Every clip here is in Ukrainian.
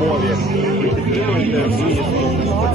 мові. Ви підтримуєте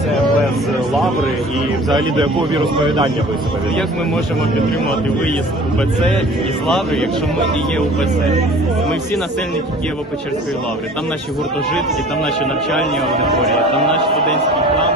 це без лаври і взагалі до якого віросповідання ви себе? Як ми можемо підтримувати виїзд УПЦ із лаври, якщо ми і є УПЦ? Ми всі насельники Києво-Печерської лаври. Там наші гуртожитки, там наші навчальні аудиторії, там наш студентський храм,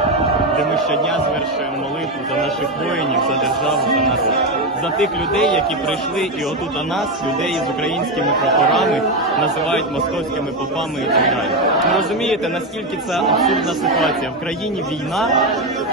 де ми щодня звершуємо молитву за наших воїнів, за державу, за народ. За тих людей, які прийшли, і отут а нас, людей з українськими прапорами, називають московськими попами і так далі. Ви розумієте, наскільки це абсурдна ситуація? В країні війна,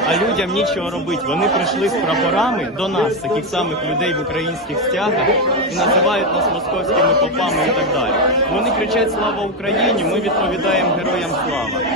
а людям нічого робити. Вони прийшли з прапорами до нас, таких самих людей в українських стягах, і називають нас московськими попами і так далі. Вони кричать Слава Україні! Ми відповідаємо героям слава.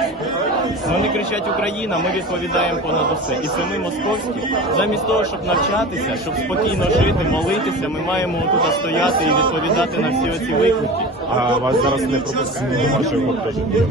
Вони кричать Україна, ми відповідаємо понад усе. І сини московські. Замість того, щоб навчатися, щоб спокійно жити, молитися, ми маємо тут стояти і відповідати на всі оці виклики. А вас зараз не пропускають. До вашої гуртожитки?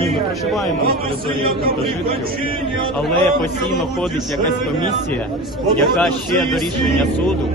Ні, ми проживаємо на території гуртожитків, але постійно ходить якась комісія, яка ще до рішення суду,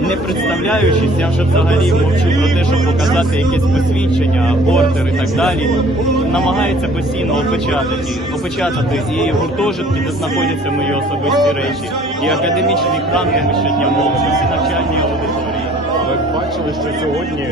не представляючись, я вже взагалі мовчу про те, щоб показати якесь посвідчення, ордер і так далі, намагається постійно опечатати, опечатати і гуртожитки, де знаходяться мої особисті речі, і академічний храм, де ми щодня молимося, і навчальні аудиторії. Ви бачили, що сьогодні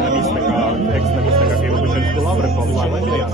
намісника, екс-намісника Києво-Печерської лаври Павла Медведя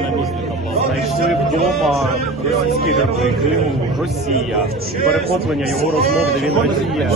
Він знайшли вдома російські герби, Криму, Росія, перехоплення його розмов, де він радіє.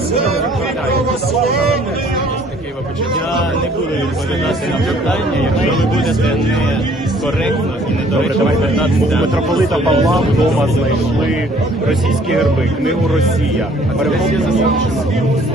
Я не буду відповідати на питання, якщо ви будете не коректно і Добре, недоречно. У звертатися. митрополита Павла вдома знайшли російські герби, книгу Росія. Перехоплення.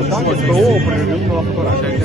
Так, СБО оприлюднила фотографію.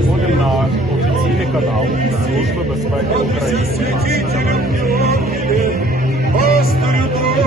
Входимо на офіційний канал Служби безпеки України.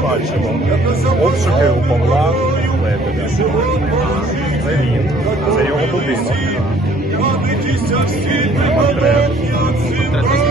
Бачимо обшуки у Павла Лебедя. Це він, це його будинок. Портрет.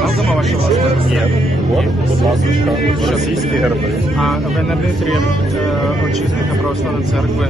Назва ваша власна. Є. От, будь ласка, російські герби. А ви на Дмитрі е, очільника православної церкви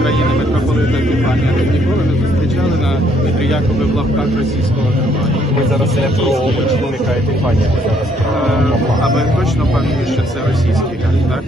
України митрополита Епіфанія ніколи не зустрічали на Дмитрі Якови в лавках російського Германії. Ми зараз не про очільника Епіфанія, ми зараз про А ви точно впевнені, що це російський герб, так?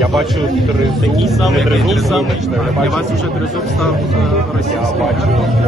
Я бачу три Такий самий, тризуб, я Для вас вже тризуб став е, російським.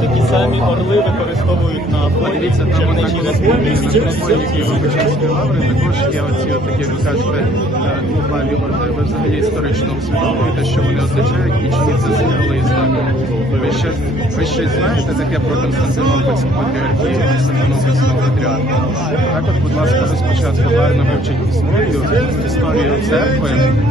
Такі самі орли використовують на на Чернечій колокольні, Республіці. Києво-Печерської лаври також є оці, такі, ви кажете, е, двоплаві орди. Ви взагалі історично усвідомлюєте, що вони означають і чи це символи і знаки. Ви ще, ви щось знаєте таке про Константинопольську патріархію, Константинопольського патріарха? Так от, будь ласка, ви спочатку гарно вивчіть історію, історію церкви,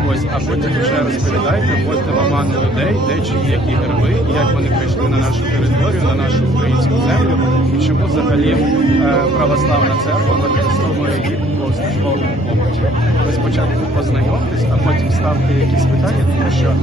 ось, а потім вже розповідайте, вводьте в оману людей, де чи які герби, як вони прийшли на нашу територію, на нашу українську землю, і чому взагалі е, православна церква використовує їх по службовому побуті. Ви спочатку познайомтесь, а потім ставте якісь питання, тому що е,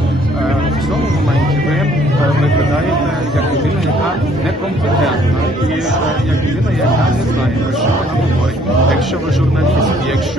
в цьому моменті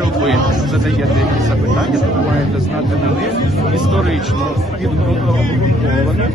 якщо ви задаєте якісь запитання, то ви маєте знати на них історично підґрунтовано відповідь.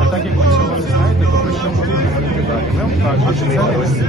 А так як ви цього не знаєте, то про що ви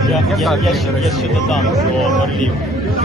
Я, я, я, ще, я ще додам про орлів.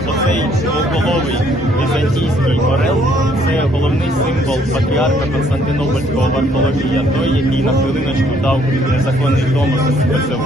Оцей двоголовий візантійський орел це головний символ патріарха Константинопольського Вартоломія, той, який на хвилиночку дав незаконний томос СПСУ.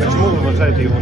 А чому ви вважаєте його?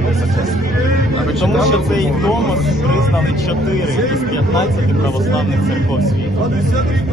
А Тому що цей томос признали 4 із 15 православних церков світу.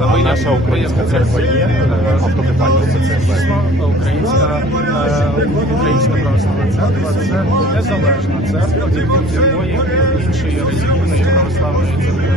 А наша українська церква є автокефальною церквою? Українська, православна церква це незалежна церква від будь-якої іншої релігійної православної церкви.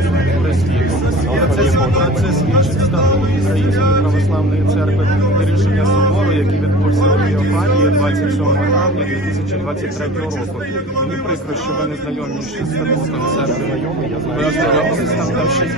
Про це, свідчить статут Української православної церкви рішення собору, який відбувся у Феофанії 27 травня 2023 року. Мені прикро, що ви не знайомі ще з статутом церкви. Знайомий. Ви ознайомились там там щось?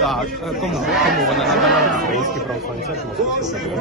Так, е, кому? Кому вона церква Московського патріархату.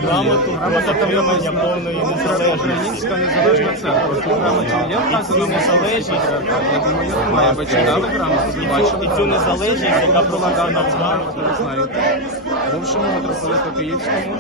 Грамоту про затримання повної незалежності. Українська незалежна церква. Тут грамоті є вказано незалежність. Думаю. Ви читали грамоту? Ви І бачили? цю незалежність, яка була дана в грамоті, Ви знаєте. бувшому митрополиту Київському,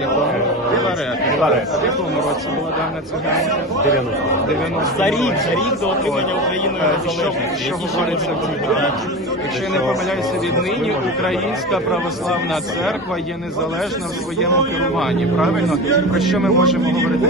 якому Філарет. Філарет. В якому році була дана ця грамота? 90. 90 За рік, за рік до отримання Україною Е, незалежності. що говориться в цій грамоті? Якщо я не помиляюся, віднині Українська православна церква є незалежна в своєму керуванні. Правильно? Про що ми можемо говорити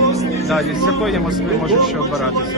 далі? З якої Москви може ще обиратися?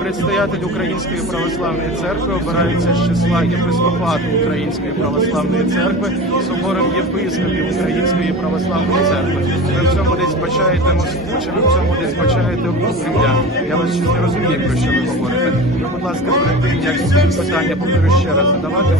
Предстоятель Української православної церкви обирається з числа єпископату Української православної церкви собором єпископів Української православної церкви. Ви в цьому десь бачаєте Москву, чи ви в цьому десь бачаєте Кремля? Я вас щось не розумію, про що ви говорите. Ви, будь ласка, перед як питання повторю ще раз задавати,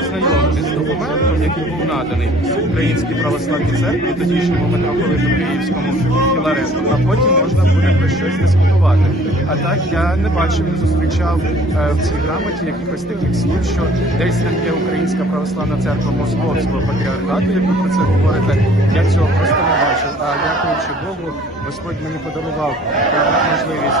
ви з документом, який був наданий Українській православній церкві, тодішньому митрополиту Київському Філарету, а потім можна буде про щось дискутувати. А так я не бачив, не зустрічав е, в цій грамоті якихось таких слів, що десь там є Українська православна церква Московського патріархату, як ви про це говорите. Я цього просто не бачив. А дякуючи Богу, Господь мені подарував е, можливість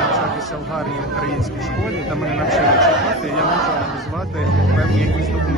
навчатися в гарній українській школі, та мене навчили читати. Я можу аналізувати певні якісь документи.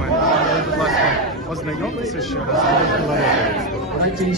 Ознайомтеся ще раз. Е,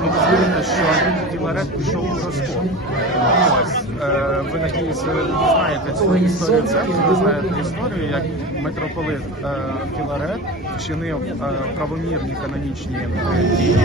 ви знаєте, що Філарет пішов у розкол. Е, ви надіюсь, ви знаєте цю історію церкви, ви знаєте історію, як митрополит е, Філарет вчинив е, правомірні канонічні е, дії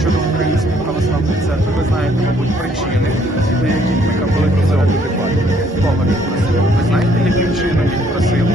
щодо української православної церкви. Ви знаєте, мабуть, причини, до яких митрополит Філарет Кого? Ви знаєте, яким чином він просив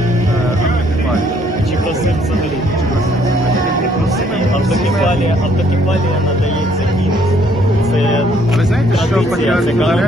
Автокефалія надається кінець.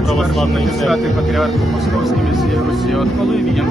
Православної хотів стати патріархом Московським і всієї Русі. От коли він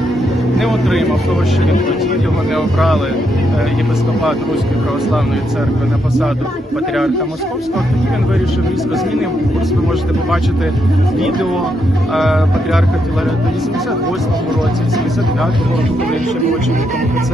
не отримав того, що він хотів, його не обрали е, єпископат Руської православної церкви на посаду патріарха Московського, тоді він вирішив різко змінив курс. Ви можете побачити відео е, патріарха Філарета в 88-му році, 89-му році, коли він ще був очільником УПЦ.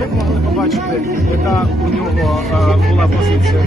Як могли побачити, яка у нього е, була позиція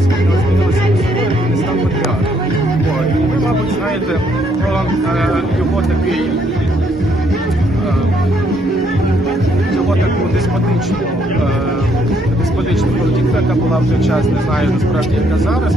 змінилася він не став патріархом. Ви, мабуть, знаєте про е, його такий е, його таку деспотичну, е, деспотичну яка була в той час, не знаю насправді, яка зараз.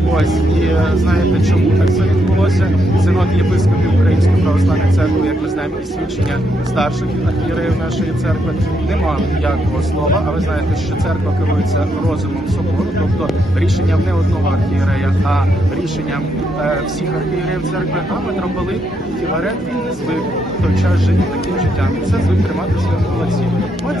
Ось і е, знаєте, чому так це відбулося? Синод єпископів Української православної церкви, як ми знаємо, і свідчення старших архієреїв нашої церкви нема ніякого слова. А ви знаєте, що церква керується розумом собору, тобто рішенням не одного архієрея, а рішенням е, всіх архієреїв церкви. А митрополит Філарет він не звик в той час жити таким життям. Це звик тримати своїх молодців. От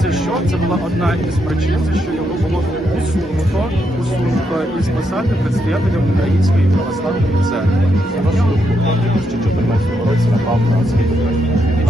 за що це була одна із причин, за що його було усунуто, Сурмуто із посади предстоятеля Української православної церкви. На нашу думку, у 2014 році напав на світу.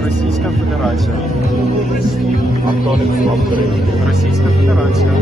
Російська Федерація. Російська Федерація.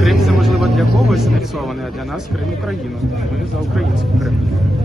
Крим це можливо для когось не а для нас Крим Україна. Ми за український Крим.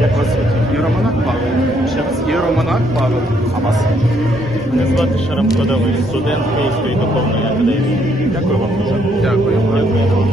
Як вас звуть? Єромонах Павел. ще раз. Єромонах Павел. А вас? Мене звати Шарам Ходовий, студент Київської духовної академії. Дякую вам дуже. Дякую. Дякую.